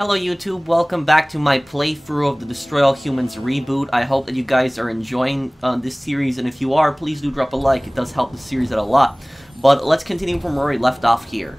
Hello YouTube, welcome back to my playthrough of the Destroy All Humans reboot. I hope that you guys are enjoying uh, this series, and if you are, please do drop a like, it does help the series out a lot. But let's continue from where we left off here.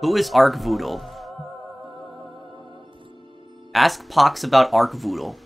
Who is Arkvoodle? Ask Pox about Arkvoodle.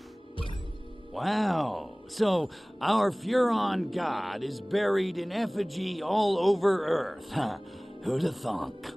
Wow. So, our Furon god is buried in effigy all over Earth, huh? Who'd have thunk?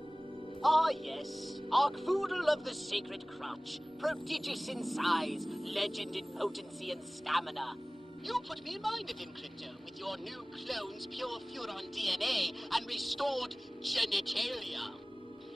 Ah, yes. Arkvoodle of the Sacred Crotch. Prodigious in size, legend in potency and stamina. You put me in mind of him, Crypto, with your new clone's pure Furon DNA and restored genitalia.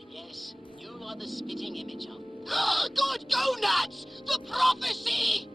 Yes, you are the spitting image of... Good gonads! The prophecy!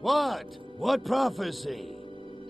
What? What prophecy?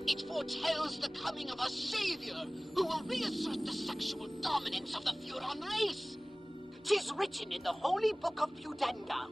It foretells the coming of a savior who will reassert the sexual dominance of the Furon race. Tis written in the holy book of Pudenda.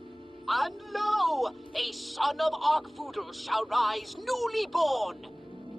And lo, a son of Arkvoodle shall rise newly born.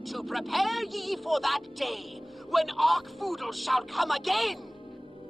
To prepare ye for that day when Arkvoodle shall come again.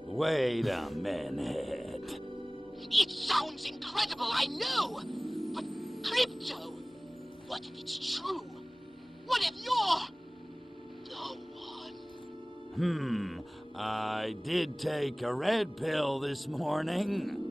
Wait a minute. It sounds incredible, I know. But Crypto, what if it's true? What if you're the one? Hmm. I did take a red pill this morning.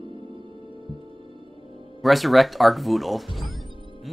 Resurrect Arkvoodle.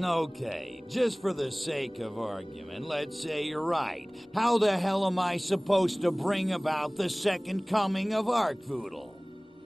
Okay, just for the sake of argument, let's say you're right. How the hell am I supposed to bring about the second coming of Arkvoodle?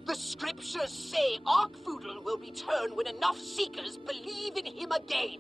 The scriptures say Arkvoodle will return when enough seekers believe in him again.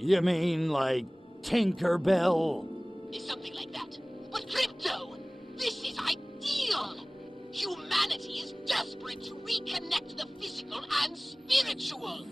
You mean like Tinkerbell? Is something like that. But Crypto, this is ideal! Humanity is desperate to reconnect the physical and spiritual.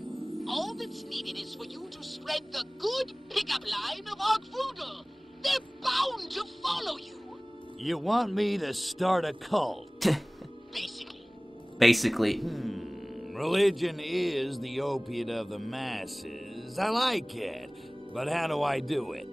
All that's needed is for you to spread the good pickup line of Arkvoodle. They're bound to follow you. You want me to start a cult? Basically. Basically. Hmm, religion is the opiate of the masses. I like it. But how do I do it?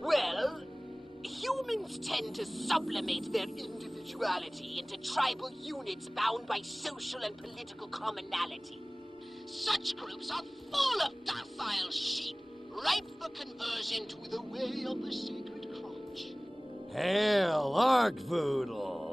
Well, humans tend to sublimate their individuality into tribal units bound by social and political commonality. Such groups are full of docile sheep, ripe for conversion to the way of the sacred crotch. Hail, Arkvoodle!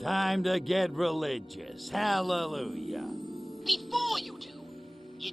Time to get religious. Hallelujah. Before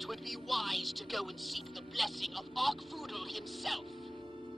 it would be wise to go and seek the blessing of Arkvoodle himself.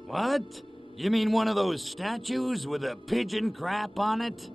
What? You mean one of those statues with a pigeon crap on it?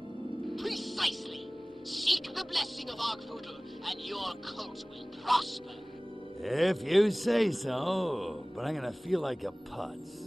Precisely. Seek the blessing of Arkvoodle, and your cult will prosper. If you say so, but I'm gonna feel like a putz.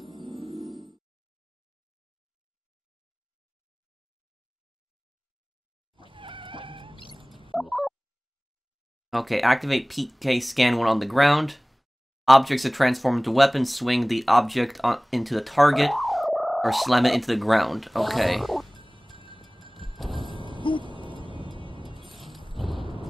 Okay, activate PK scan when on the ground. Objects that transform into weapons, swing the object on, into the target, or slam it into the ground. Okay.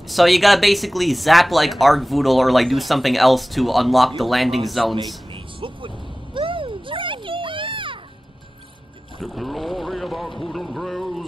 So you gotta basically zap like Arkvoodle or like do something else to unlock the landing zones.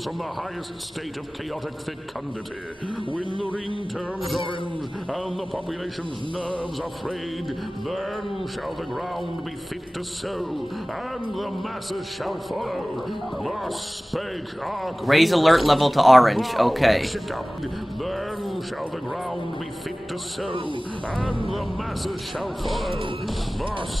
From the highest state of chaotic fecundity. When the ring turns orange and the population's nerves are frayed, then shall the ground be fit to sow, and the masses shall follow. Thus spake Arkvoodle. Raise alert level to orange. Okay. Then shall the ground be fit to sow, and the masses shall follow. Thus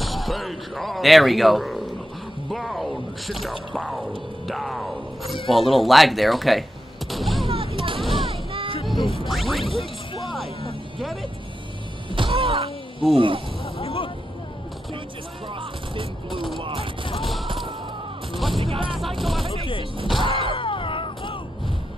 spake Arkvoodle. There we go. Bound, shitter, bound, down. Well, a little lag there. Okay. Ooh.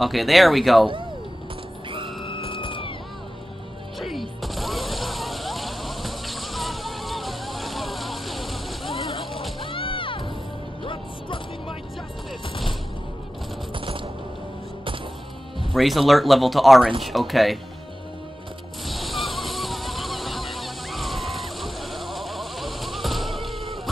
Okay, there we go. Raise alert level to orange. Okay.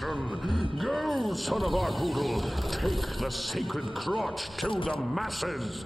Go, son of Arkvoodle. Take the sacred crotch to the masses.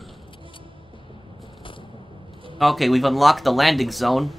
Okay, we've unlocked the landing zone.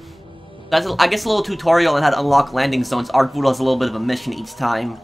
That's, I guess, a little tutorial on how to unlock landing zones. Arkvoodle has a little bit of a mission each time.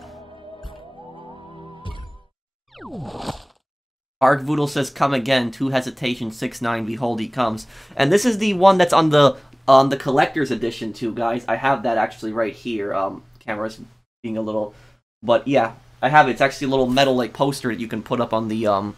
Arkvoodle says, "Come again." Two hesitation, six nine. Behold, he comes. And this is the one that's on the on the collector's edition too, guys. I have that actually right here. Um, camera's being a little, but yeah, I have it. It's actually a little metal like poster that you can put up on the um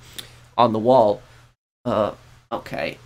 on the wall. Uh, okay.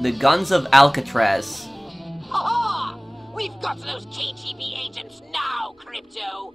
The Guns of Alcatraz. Ha ha! We've got those KGB agents now, Crypto!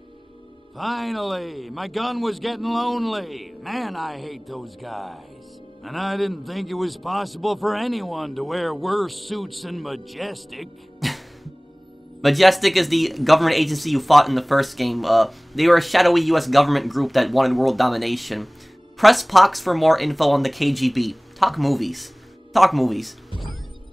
Finally, my gun was getting lonely. Man, I hate those guys. And I didn't think it was possible for anyone to wear worse suits than Majestic. Majestic is the government agency you fought in the first game. Uh, they were a shadowy U.S. government group that wanted world domination. Press Pox for more info on the KGB. Talk movies. Talk movies.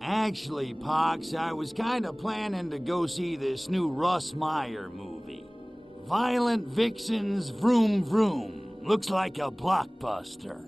Actually, Pox, I was kind of planning to go see this new Russ Meyer movie. Violent Vixens Vroom Vroom. Looks like a blockbuster.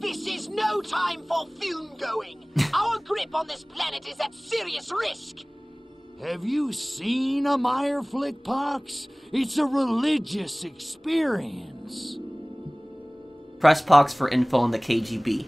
This is no time for film going! Our grip on this planet is at serious risk! Have you seen a Meyer flick, Pox? It's a religious experience. Press Pox for info on the KGB.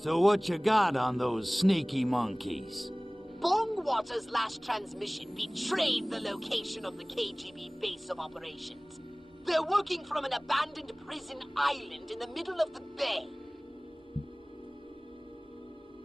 So what you got on those sneaky monkeys? Bongwater's last transmission betrayed the location of the KGB base of operations. They're working from an abandoned prison island in the middle of the bay.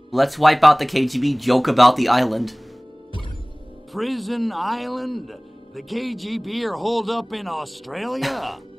Let's wipe out the KGB, joke about the island. Prison Island? The KGB are holed up in Australia?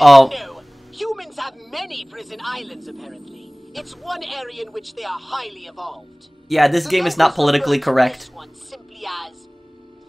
Oh. No, humans have many prison islands, apparently. It's one area in which they are highly evolved. Yeah, this The game is not politically correct. One simply as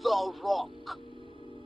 the Rock.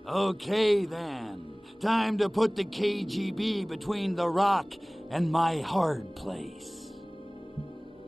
okay then. Time to put the KGB between the rock and my hard place.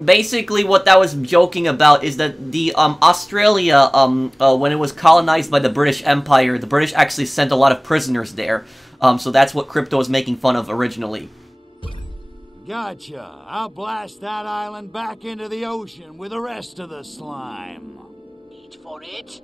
Basically, what that was joking about is that the um Australia um uh, when it was colonized by the British Empire, the British actually sent a lot of prisoners there. Um, so that's what Crypto was making fun of originally. Gotcha. I'll blast that island back into the ocean with the rest of the slime. Wait for it.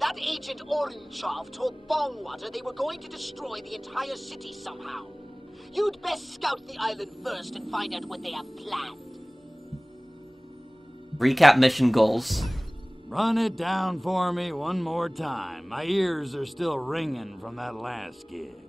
That agent Oranchov told Bongwater they were going to destroy the entire city somehow. You'd best scout the island first and find out what they have planned. Recap mission goals. Run it down for me one more time. My ears are still ringing from that last gig.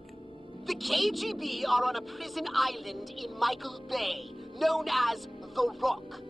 The KGB are on a prison island in Michael Bay, known as The Rock.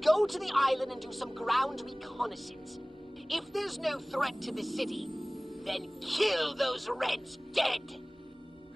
Go to the island and do some ground reconnaissance. If there's no threat to the city, then kill those Reds dead!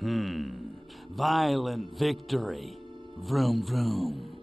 Hmm. Violent victory. Vroom vroom.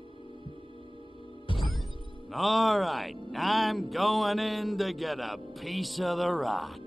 All right, I'm going in to get a piece of the rock.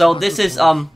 So this is um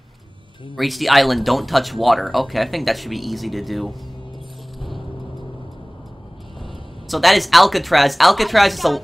reach the island, don't touch water. Okay, I think that should be easy to do. So that is Alcatraz. Alcatraz is a,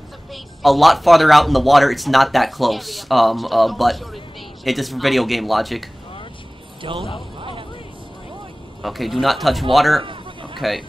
a lot farther out in the water. It's not that close. Um, uh, but it's just video game logic. Okay, do not touch water. Okay.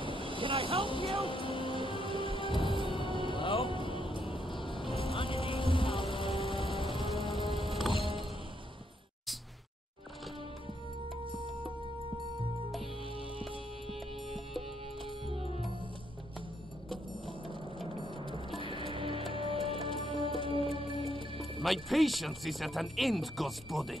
My patience is at an end, Gospodin.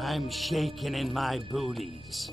I'm shaking in my booties.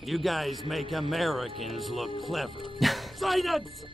You guys make Americans look clever. Silence!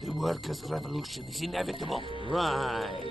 Do American workers' revolution is inevitable. Right.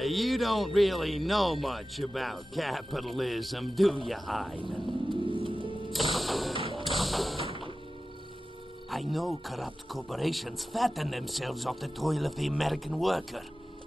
You don't really know much about capitalism, do you, Ivan? I know corrupt corporations fatten themselves off the toil of the American worker,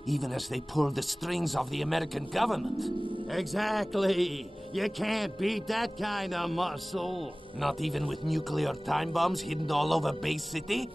even as they pull the strings of the American government. Exactly. You can't beat that kind of muscle. Not even with nuclear time bombs hidden all over Bay City?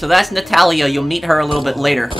So that's Natalia. You'll meet her a little bit later.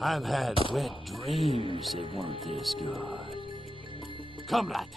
I've had wet dreams that weren't this good. Comrade,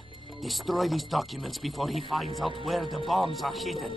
destroy these documents before he finds out where the bombs are hidden.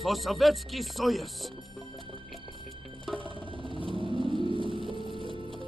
For Sovietsky Soyuz!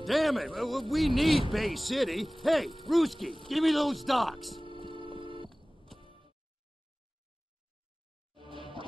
Damn it, we need Bay City. Hey, Ruski, give me those docs.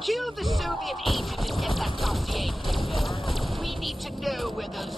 Kill the Soviet agent know where are.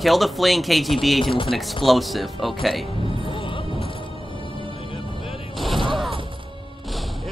Kill the fleeing KGB agent with an explosive. Okay.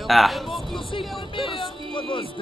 Ah.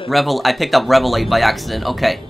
Revel- I picked up Revelate by accident. Okay.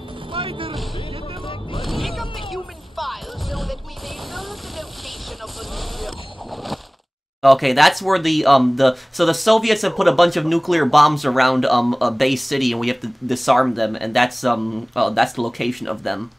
Okay, that's where the um the so the Soviets have put a bunch of nuclear bombs around um a Bay City, and we have to disarm them, and that's um oh, that's the location of them.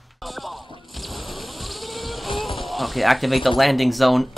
Okay, activate the landing zone.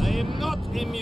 I am not amused.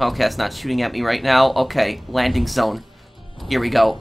Okay, that's not shooting at me right now. Okay, landing zone. Here we go.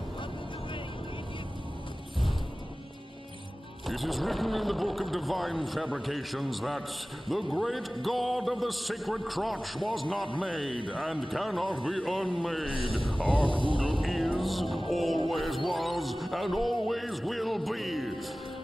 It is written in the Book of Divine Fabrications that the great god of the sacred crotch was not made and cannot be unmade. Our poodle is, always was, and always will be.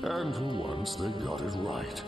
And for once they got it right.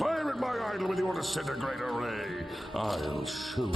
Fire at my idol with your disintegrator ray. I'll show you.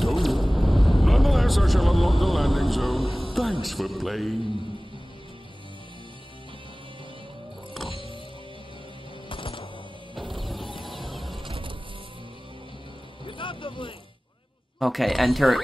Don't you? Nonetheless, I shall unlock the landing zone. Thanks for playing. Get out of the way. Okay, enter.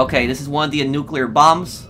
Okay, this is one of the nuclear bombs.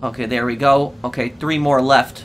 Okay, there we go. Okay, three more left.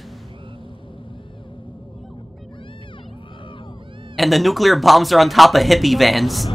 And the nuclear bombs are on top of hippie vans.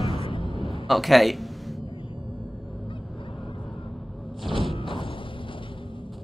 Okay.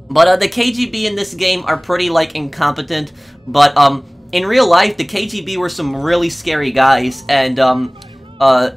But uh, the KGB in this game are pretty like incompetent. But um, in real life, the KGB were some really scary guys, and um, uh,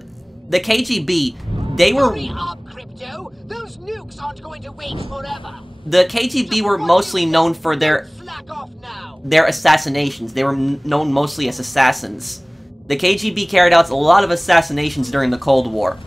the KGB they were up, Crypto! Those nukes aren't going to wait forever. the KGB were mostly known for their Slack off now. their assassinations. They were known mostly as assassins. The KGB carried out a lot of assassinations during the Cold War,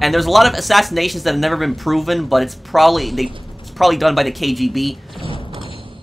and there's a lot of assassinations that have never been proven, but it's probably they it's probably done by the KGB.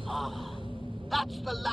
Ah, that's the last of the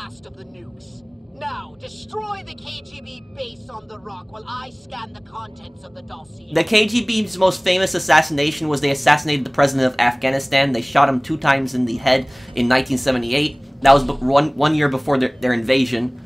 on the rock while I scan the contents of the dossier. The KGB's most famous assassination was they assassinated the president of Afghanistan. They shot him two times in the head in 1978. That was one one year before their, their invasion.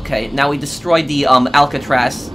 Okay, now we destroyed the um, Alcatraz.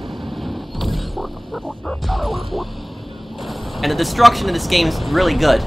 And the destruction in this game is really good.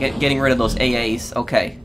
Get, getting rid of those AAs. Okay.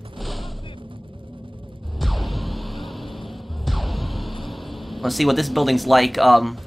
Let's see what this building's like. Um.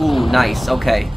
Ooh, nice. Okay.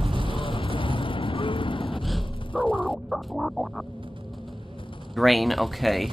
Drain. Okay.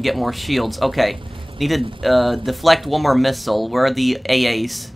Get more shields. Okay. Need to uh, deflect one more missile. Where are the AAs?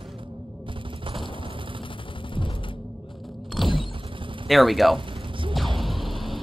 There we go.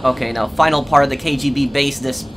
Okay, now final part of the KGB base, this...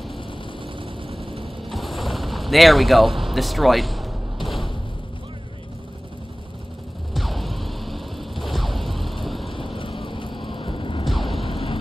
There we go. Destroyed.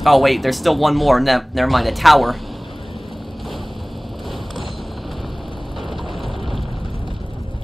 Oh wait, there's still one more. Ne never mind, a tower.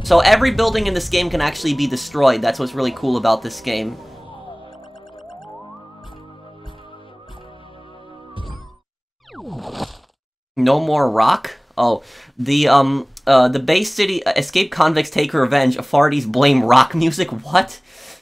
So every building in this game can actually be destroyed. That's what's really cool about this game. No more rock? Oh, the, um, uh, the Bay City uh, Escape Convicts Take Revenge, authorities blame rock music? What?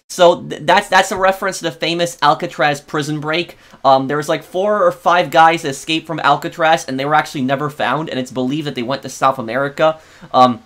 So th that's that's a reference to the famous Alcatraz prison break. Um, there was like four or five guys that escaped from Alcatraz, and they were actually never found, and it's believed that they went to South America. Um,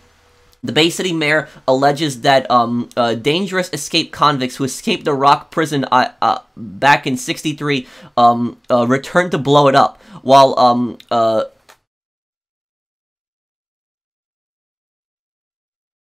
the Bay City mayor alleges that um, uh, dangerous escaped convicts who escaped the rock prison uh, uh, back in 63 um, uh, returned to blow it up, while um, uh,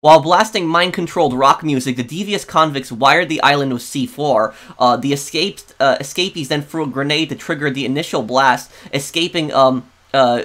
While blasting mind-controlled rock music, the devious convicts wired the island with C4. Uh, the escaped, uh, escapees then threw a grenade to trigger the initial blast, escaping um, uh,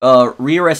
uh,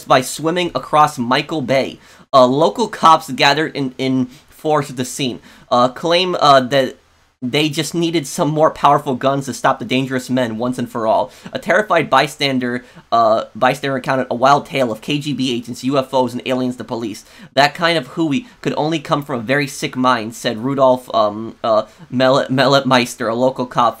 by swimming across Michael Bay. Uh, local cops gathered in, in force at the scene, uh, claim uh, that they just needed some more powerful guns to stop the dangerous men once and for all. A terrified bystander, uh, bystander recounted a wild tale of KGB agents, UFOs, and aliens to police. That kind of hooey could only come from a very sick mind, said Rudolf um, uh, Mellet Meister, a local cop.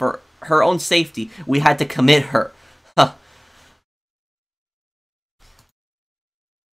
For her own safety, we had to commit her.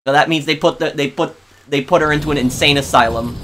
So that means they put the, they put they put her into an insane asylum.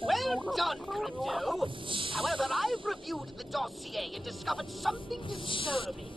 Well done, Crypto. However, I've reviewed the dossier and discovered something disturbing.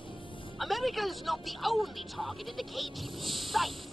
America is not the only target in the KGB sights.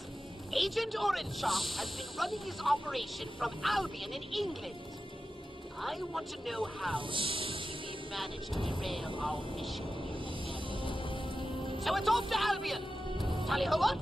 Agent Oranchov has been running his operation from Albion in England. I want to know how the KGB managed to derail our mission So it's off to Albion! Tally ho what?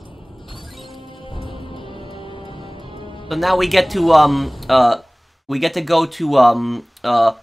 So now we get to, um, uh, we get to go to, um, uh,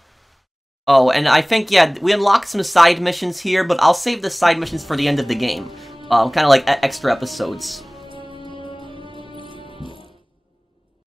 oh, and I think, yeah, we unlocked some side missions here, but I'll save the side missions for the end of the game. Um, kind of like extra episodes.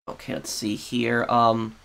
Okay, let's see here, um...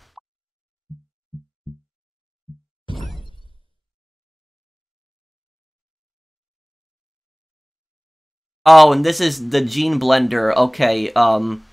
Oh, and this is the Gene Blender. Okay, um...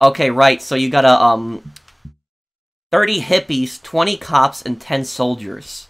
Okay, right, so you gotta, um... 30 hippies, 20 cops, and 10 soldiers.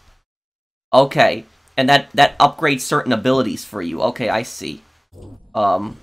Okay, and that, that upgrades certain abilities for you. Okay, I see. Um...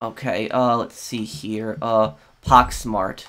Okay, uh, let's see here. Uh, Poxmart.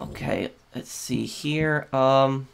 Okay, let's see here. Um...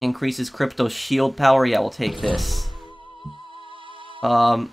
Increases crypto shield power. Yeah, we'll take this. Um,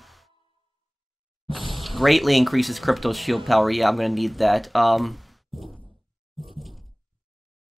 greatly increases crypto shield power. Yeah, I'm gonna need that. Um,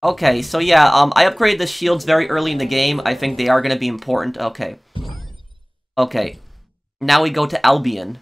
okay, so yeah, um, I upgraded the shields very early in the game. I think they are gonna be important. Okay. Okay. Now we go to Albion.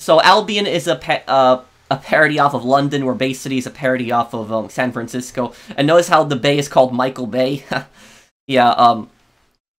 So Albion is a uh, a parody off of London, where Bay City is a parody off of um, San Francisco. And notice how the bay is called Michael Bay. yeah, um,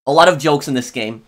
a lot of jokes in this game.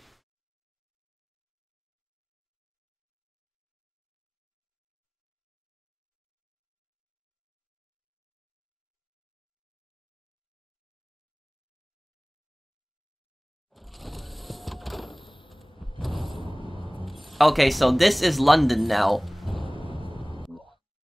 Okay, so this is London now.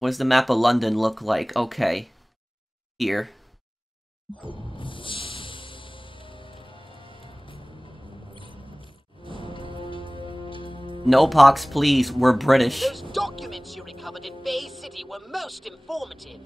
What does the map of London look like? Okay. Here. No, Pox, please. We're British. Those documents you recovered in Bay City were most informative.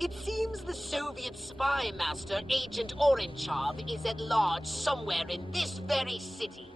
It seems the Soviet spy master, Agent Oranchov, is at large somewhere in this very city.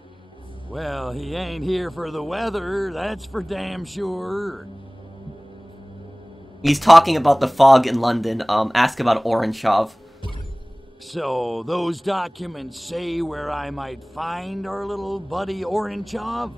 Well, he ain't here for the weather, that's for damn sure. He's talking about the fog in London. Um, ask about Oranchov. So, those documents say where I might find our little buddy Oranchov?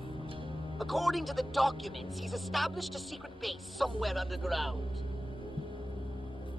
According to the documents, he's established a secret base somewhere underground.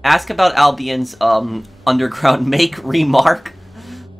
Ask about Albion's, um, underground make remark.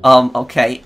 Um, okay.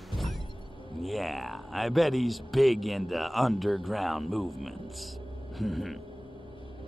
Yeah, I bet he's big into underground movements.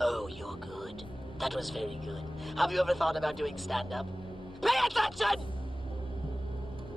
Oh, you're good. That was very good. Have you ever thought about doing stand-up? Pay attention!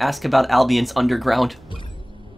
Ask about Albion's underground.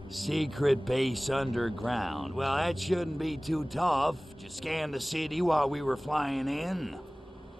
Secret base underground. Well, that shouldn't be too tough. Just scan the city while we were flying in.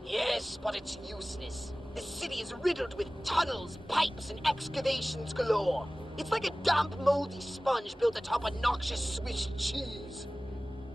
Yes, but it's useless. The city is riddled with tunnels, pipes, and excavations galore. It's like a damp, moldy sponge built atop a noxious Swiss cheese.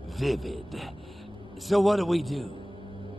Vivid. So what do we do?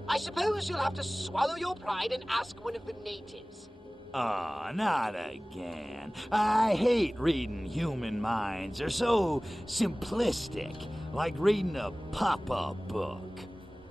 I suppose you'll have to swallow your pride and ask one of the natives. Ah, not again. I hate reading human minds. They're so simplistic, like reading a pop-up book.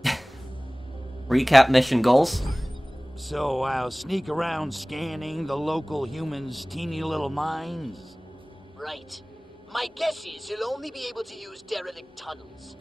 Recap mission goals. So I'll sneak around scanning the local humans' teeny little minds? Right. My guess is you'll only be able to use derelict tunnels.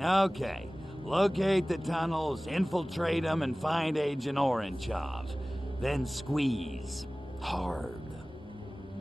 Okay. Locate the tunnels, infiltrate them, and find Agent Oranchov. Then squeeze. Hard.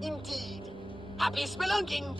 Indeed. Happy spelunking!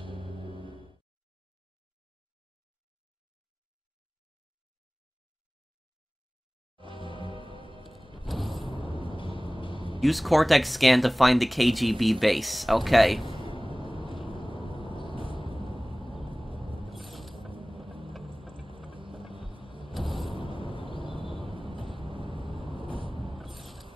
Use Cortex scan to find the KGB base. Okay.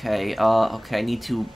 Okay, uh, okay, I need to...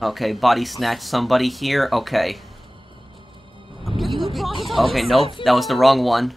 Okay, body snatch somebody here, okay. Okay, nope, that was the wrong one.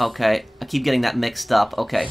Okay, I keep getting that mixed up, okay.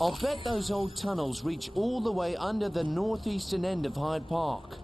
I'll bet those old tunnels reach all the way under the northeastern end of Hyde Park.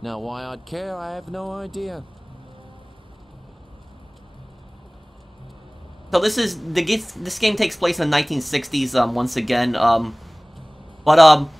Now, why I'd care, I have no idea. So this is the this game takes place in the 1960s um, once again. Um, but um,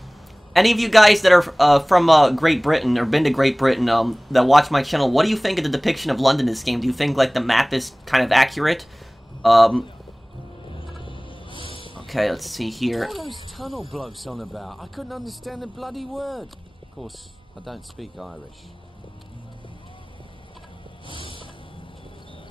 any of you guys that are uh, from uh, Great Britain or been to Great Britain um, that watch my channel, what do you think of the depiction of London in this game? Do you think like the map is kind of accurate? Um, okay, let's see here. What those tunnel blokes on about? I couldn't understand a bloody word. Of course, I don't speak Irish.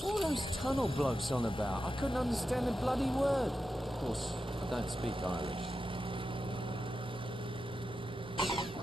What are those tunnel blokes on about? I couldn't understand a bloody word. Of course, I don't speak Irish.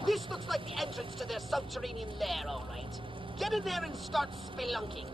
This looks like the entrance to their subterranean lair, all right. Get in there and start spelunking.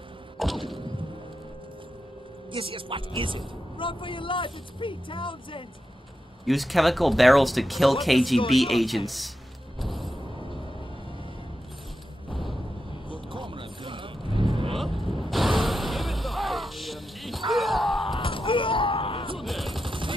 Yes, yes, what is it? Run for your life, it's Pete Townshend! Use chemical barrels to kill KGB agents.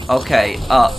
Okay, uh...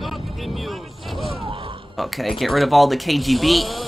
Not immune. Okay, get rid of all the KGB.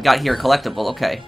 We got here collectible, okay.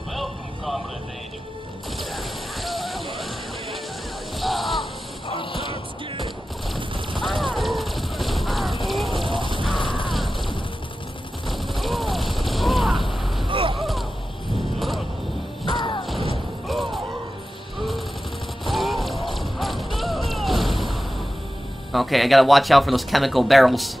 I gotta watch out for those chemical barrels.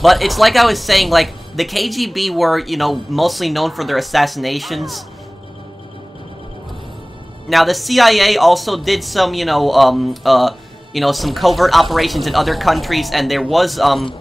But it's like I was saying, like, the KGB were, you know, mostly known for their assassinations. Now, the CIA also did some, you know, um, uh, you know, some covert operations in other countries, and there was, um,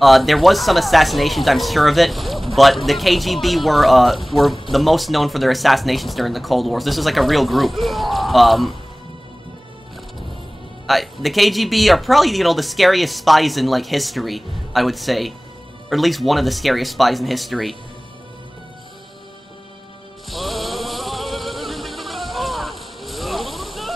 uh, there was some assassinations, I'm sure of it, but the KGB were, uh, were the most known for their assassinations during the Cold Wars. This is like a real group. Um, I, the KGB are probably, you know, the scariest spies in, like, history, I would say. Or at least one of the scariest spies in history.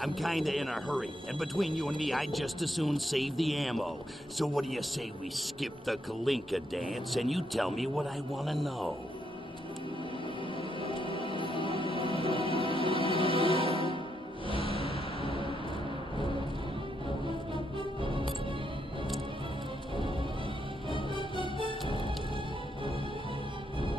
I'm kinda in a hurry, and between you and me, I'd just as soon save the ammo. So what do you say we skip the Kalinka dance and you tell me what I wanna know?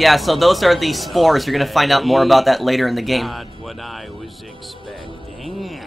Yeah, so those are the spores. You're gonna find out more about that later in the game. Not what I was expecting.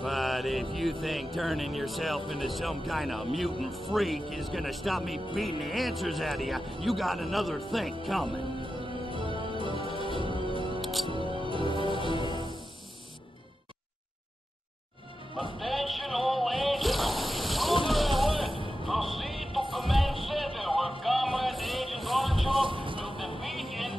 But if you think turning yourself into some kind of mutant freak is gonna stop me beating the answers out of you, you got another thing coming.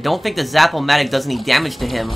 Don't think the Zap-O-Matic does any damage to him.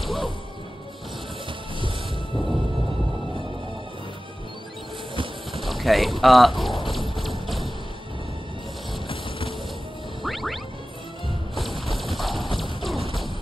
Okay, uh...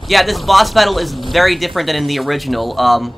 Yeah, this boss battle is very different than in the original, um...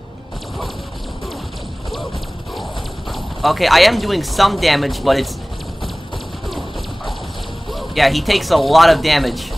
Okay, I am doing some damage, but it's... Yeah, he takes a lot of damage.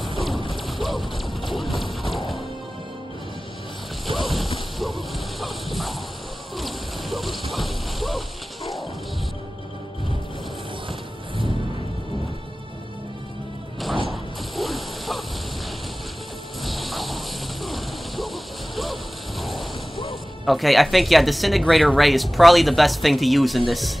Okay, I think, yeah, Disintegrator Ray is probably the best thing to use in this.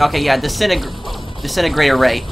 Okay, yeah, Disintegr Disintegrator Ray.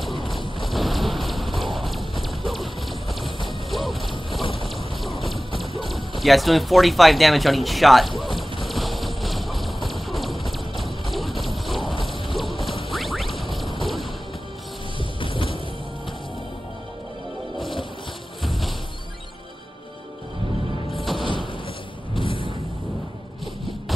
Yeah, it's doing 45 damage on each shot.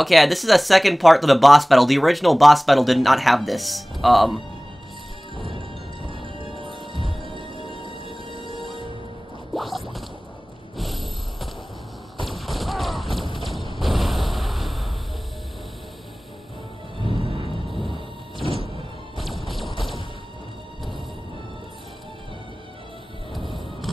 Okay, this is a second part to the boss battle. The original boss battle did not have this. Um...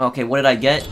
Okay, what did I get?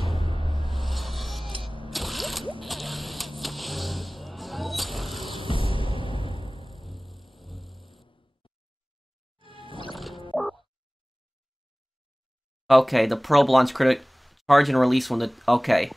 Okay, the Pearl Blonde's critic charge and release when the- okay.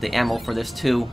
The ammo for this too.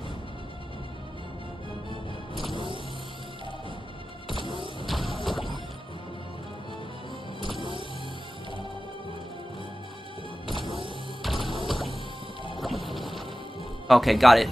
Okay, got it.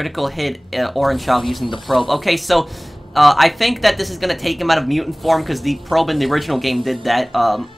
Critical hit uh, Oranchov using the probe. Okay, so uh, I think that this is going to take him out of mutant form because the probe in the original game did that. Um,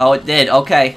oh, it did. Okay.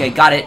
Okay, got it.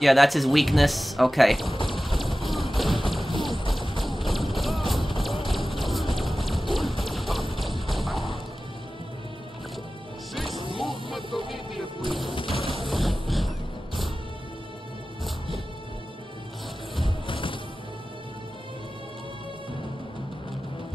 Yeah, that's his weakness. Okay.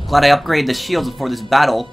Glad I upgraded the shields before this battle.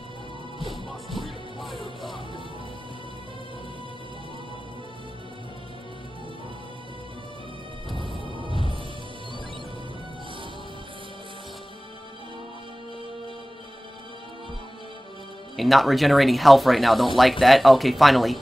Okay, not regenerating health right now. Don't like that. Okay, finally.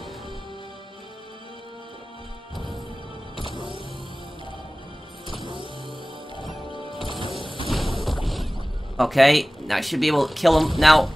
Okay, now I should be able to kill him. Now,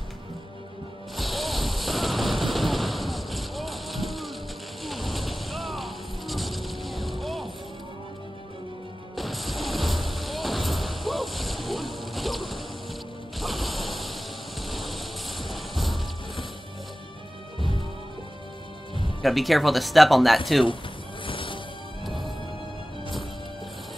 gotta be careful to step on that too.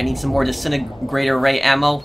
I need some more disintegrator ray ammo.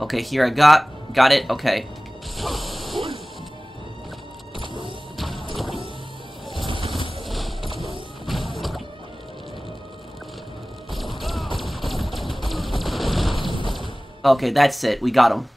Okay, here I got. Got it. Okay. Okay, that's it. We got him.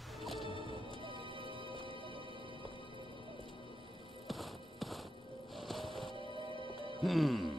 Hmm.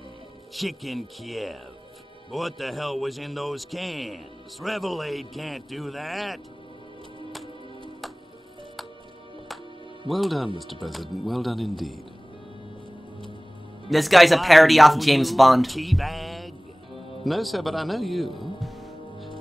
Chicken Kiev. What the hell was in those cans? Revelade can't do that. Well done, Mr. President. Well done indeed. This guy's a parody off James Bond. Teabag. No, sir, but I know you.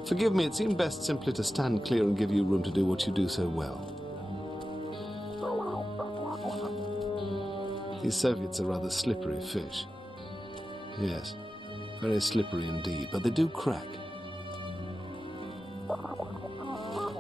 Forgive me, it seemed best simply to stand clear and give you room to do what you do so well. These Soviets are rather slippery fish. Yes, very slippery indeed, but they do crack.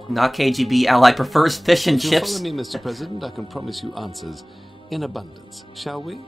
Not KGB ally prefers fish and If chips. follow me, Mr. President, I can promise you answers in abundance. Shall we?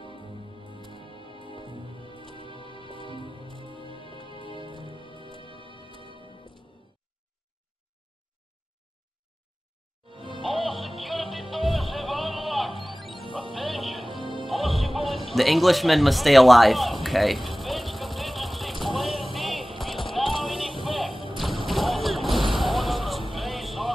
All security doors have unlocked. Attention. Possible The Englishman must stay alive. Okay.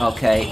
Okay.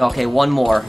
Okay, one more.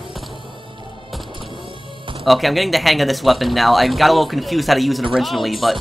Okay, I'm getting the hang of this weapon now. I got a little confused how to use it originally, but...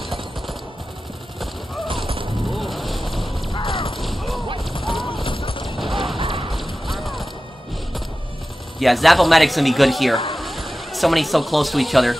Yeah, Zap-O-Matic's gonna be good here. So many so close to each other.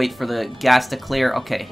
Wait for the gas to clear. Okay.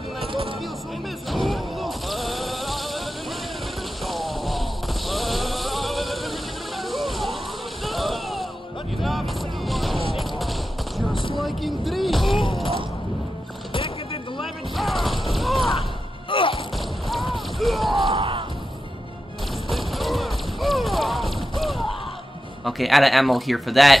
Okay, out of ammo here for that.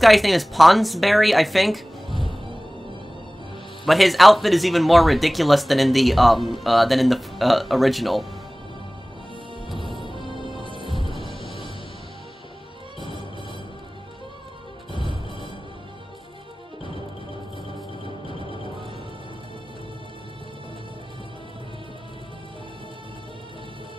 Guy's name is Ponsberry, I think. But his outfit is even more ridiculous than in the um uh, than in the uh, original.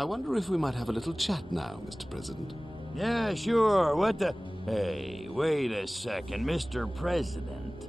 I wonder if we might have a little chat now, Mr. President. Yeah, sure. What the? Hey, wait a second, Mr. President.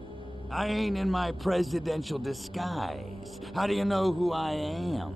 I ain't in my presidential disguise. How do you know who I am?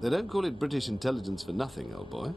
They don't call it British intelligence for nothing, old boy.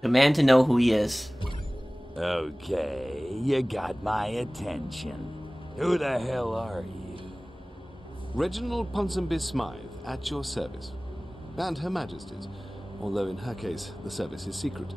Demand to know who he is. Okay, you got my attention. Who the hell are you? Reginald Ponsonby Smythe, at your service. And Her Majesty's, although in her case, the service is secret.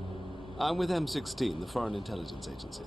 I'm with M16, the Foreign Intelligence Agency.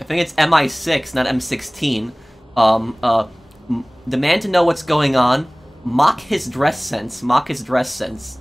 I think it's MI6, not M16. Um, uh, m- demand to know what's going on. Mock his dress sense. Mock his dress sense.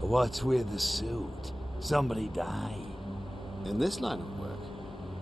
What's with the suit? Somebody died. In this line of work,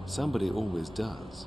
somebody always does.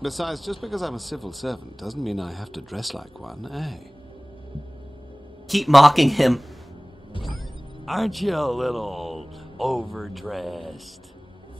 Besides, just because I'm a civil servant doesn't mean I have to dress like one, eh? Keep mocking him. Aren't you a little overdressed?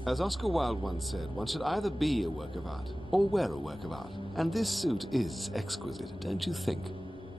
As Oscar Wilde once said, one should either be a work of art or wear a work of art. And this suit is exquisite, don't you think?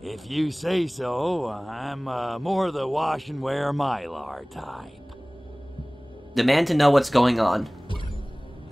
If you say so, I'm uh, more the wash and wear mylar type. Demand to know what's going on.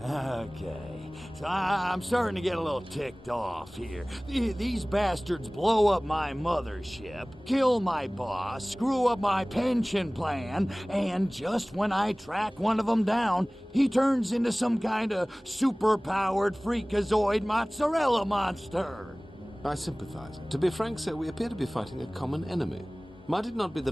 Okay, so I- I'm starting to get a little ticked off here. These bastards blow up my mothership, kill my boss, screw up my pension plan, and just when I track one of them down, he turns into some kind of super-powered freakazoid mozzarella monster. I sympathize. To be frank, sir, we appear to be fighting a common enemy. Might it not be the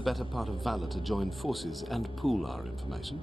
better part of valor to join forces and pool our information?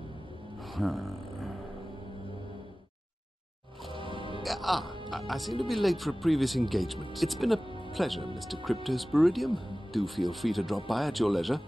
Ah, I- I seem to be late for a previous engagement. It's been a pleasure, Mr. Cryptosporidium. Do feel free to drop by at your leisure.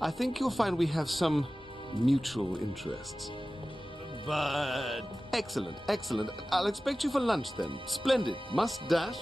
I think you'll find we have some mutual interests. But... Excellent, excellent. I'll expect you for lunch then. Splendid. Must dash?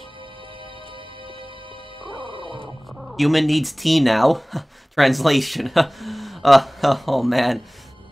Human needs tea now. Translation. uh, oh man.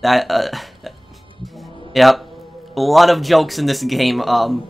That, uh... Yep. A lot of jokes in this game, um...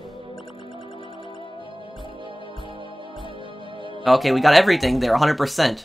Okay, we got everything there, 100%.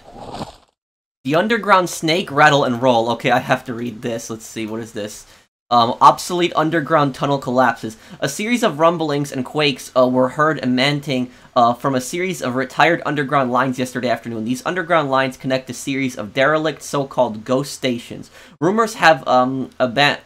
The underground snake, rattle, and roll. Okay, I have to read this. Let's see, what is this? Um, obsolete underground tunnel collapses. A series of rumblings and quakes uh, were heard emanating uh, from a series of retired underground lines yesterday afternoon. These underground lines connect a series of derelict so-called ghost stations. Rumors have um, ab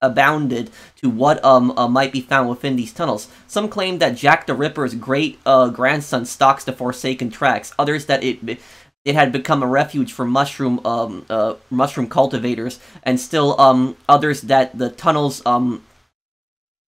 abounded to what um, uh, might be found within these tunnels. Some claim that Jack the Ripper's great uh, grandson stalks the Forsaken tracks. Others that it it had become a refuge for mushroom um, uh, mushroom cultivators, and still um, others that the tunnels um,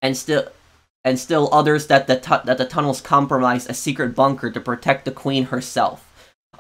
and still and still others that the that the tunnels compromise a secret bunker to protect the queen herself.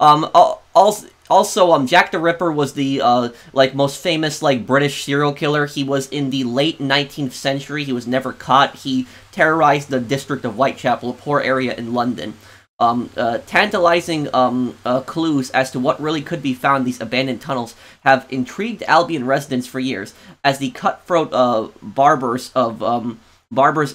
Um, also, also, um, Jack the Ripper was the uh, like most famous like British serial killer. He was in the late 19th century. He was never caught. He terrorized the district of Whitechapel, a poor area in London um, uh, tantalizing um, uh, clues as to what really could be found in these abandoned tunnels have intrigued Albion residents for years, as the cutthroat uh, barbers of um, barbers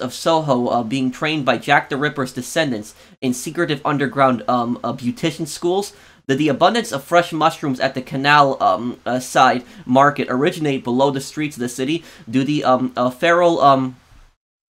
of Soho uh, being trained by Jack the Ripper's descendants in secretive underground um, uh, beautician schools. The, the abundance of fresh mushrooms at the canal um, uh, side market originate below the streets of the city Do the um, feral um,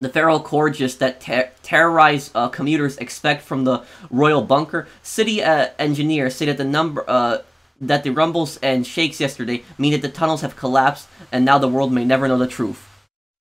the feral corgis that ter terrorize uh, commuters expect from the royal bunker. City uh, engineers say that the number uh, that the rumbles and shakes yesterday mean that the tunnels have collapsed, and now the world may never know the truth.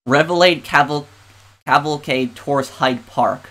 Revelade caval cavalcade tours Hyde Park.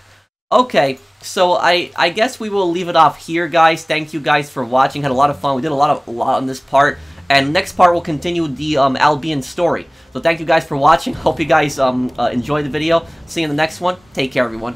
Okay, so I I guess we will leave it off here, guys. Thank you guys for watching. Had a lot of fun. We did a lot of a lot on this part. And next part will continue the um, Albion story. So thank you guys for watching. Hope you guys um, uh, enjoy the video. See you in the next one. Take care, everyone.